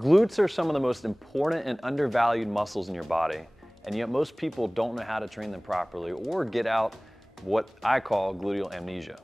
Glutes are some of the most important and undervalued muscles in your body, and yet most people don't know how to train them properly or get out what I call gluteal amnesia.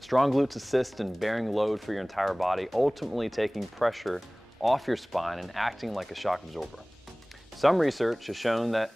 Strong glutes assist in bearing load for your entire body, ultimately taking pressure off your spine and acting like a shock absorber. Some research has shown that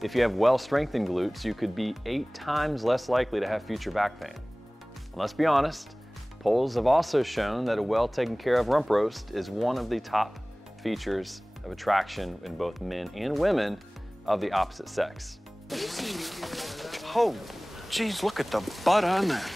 if you have well-strengthened glutes, you could be eight times less likely to have future back pain. And let's be honest, polls have also shown that a well taken care of rump roast is one of the top features of attraction in both men and women of the opposite sex. Oh, geez, look at the butt on that.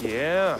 Yeah.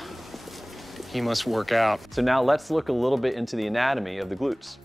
He must work out. So now let's look a little bit into the anatomy of the glutes.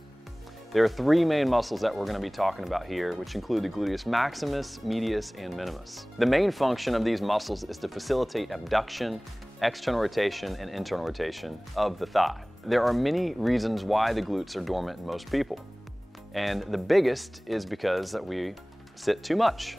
There are three main muscles that we're gonna be talking about here, which include the gluteus maximus, medius, and minimus. The main function of these muscles is to facilitate abduction, external rotation, and internal rotation of the thigh. There are many reasons why the glutes are dormant in most people. And the biggest is because that we sit too much.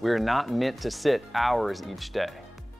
We're not meant to sit hours each day.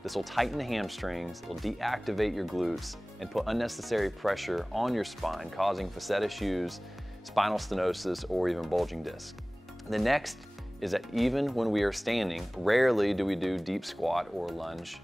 This will tighten the hamstrings, it'll deactivate your glutes, and put unnecessary pressure on your spine, causing facet issues, spinal stenosis, or even bulging disc. The next is that even when we are standing, rarely do we do deep squat or lunge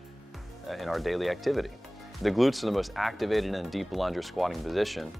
uh, in our daily activity. The glutes are the most activated in a deep lunge or squatting position,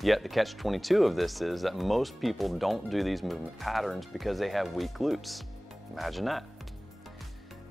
yet the catch-22 of this is that most people don't do these movement patterns because they have weak glutes. Imagine that.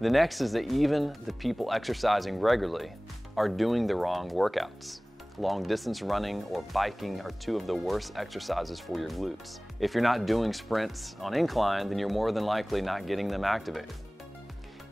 The next is that even the people exercising regularly are doing the wrong workouts. Long distance running or biking are two of the worst exercises for your glutes. If you're not doing sprints on incline, then you're more than likely not getting them activated.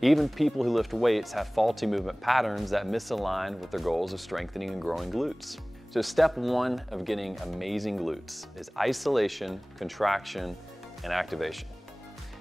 Even people who lift weights have faulty movement patterns that misalign with their goals of strengthening and growing glutes. So step one of getting amazing glutes is isolation, contraction, and activation.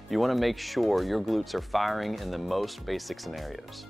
You wanna make sure your glutes are firing in the most basic scenarios.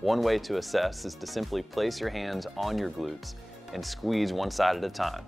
One way to assess is to simply place your hands on your glutes and squeeze one side at a time,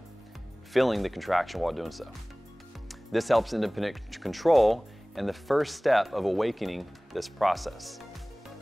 feeling the contraction while doing so. This helps independent control and the first step of awakening this process.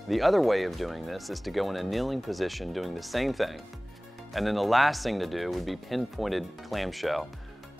The other way of doing this is to go in a kneeling position doing the same thing. And then the last thing to do would be pinpointed clamshell,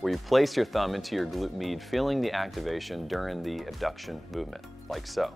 where you place your thumb into your glute med, feeling the activation during the abduction movement, like so.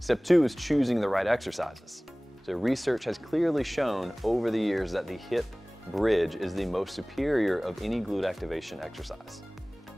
Step two is choosing the right exercises. So research has clearly shown over the years that the hip bridge is the most superior of any glute activation exercise.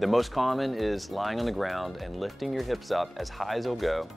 The most common is lying on the ground and lifting your hips up as high as they'll go,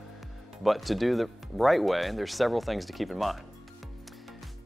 but to do the right way, there's several things to keep in mind.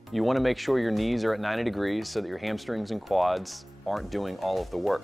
You wanna make sure your knees are at 90 degrees so that your hamstrings and quads aren't doing all of the work.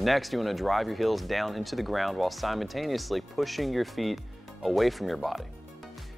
Next, you wanna drive your heels down into the ground while simultaneously pushing your feet away from your body.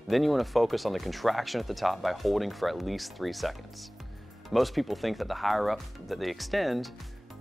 Then you wanna focus on the contraction at the top by holding for at least three seconds. Most people think that the higher up that they extend,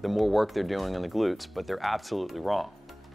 the more work they're doing on the glutes, but they're absolutely wrong.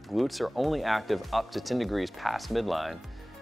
Glutes are only active up to 10 degrees past midline,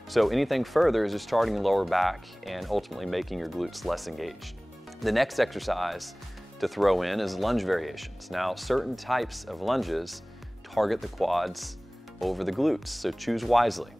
so anything further is just starting lower back and ultimately making your glutes less engaged. The next exercise to throw in is lunge variations. Now, certain types of lunges target the quads over the glutes, so choose wisely.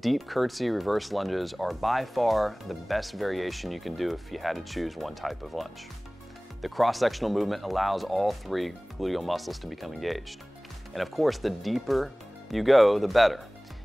Deep curtsy reverse lunges are by far the best variation you can do if you had to choose one type of lunge. The cross-sectional movement allows all three gluteal muscles to become engaged. And of course, the deeper you go, the better.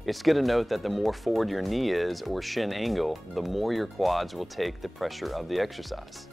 It's good to note that the more forward your knee is or shin angle, the more your quads will take the pressure of the exercise.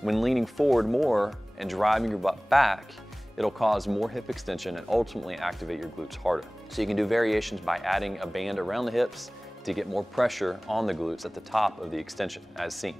When leaning forward more and driving your butt back, it'll cause more hip extension and ultimately activate your glutes harder. So you can do variations by adding a band around the hips to get more pressure on the glutes at the top of the extension, as seen.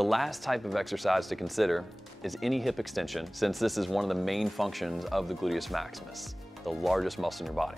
The last type of exercise to consider is any hip extension, since this is one of the main functions of the gluteus maximus, the largest muscle in your body.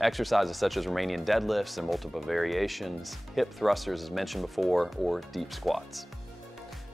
Exercises such as Romanian deadlifts and multiple variations, hip thrusters as mentioned before, or deep squats.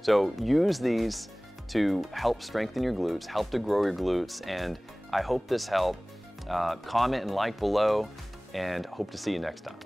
So use these to help strengthen your glutes, help to grow your glutes, and I hope this helped. Uh, comment and like below, and hope to see you next time.